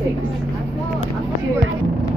six, two,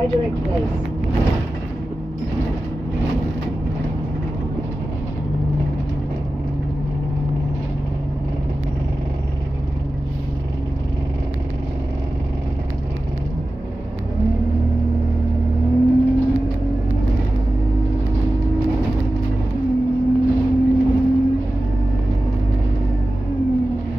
Frederick Place.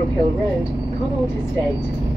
Brook Hill Road, Connaught Estate.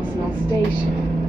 Arsenal Station.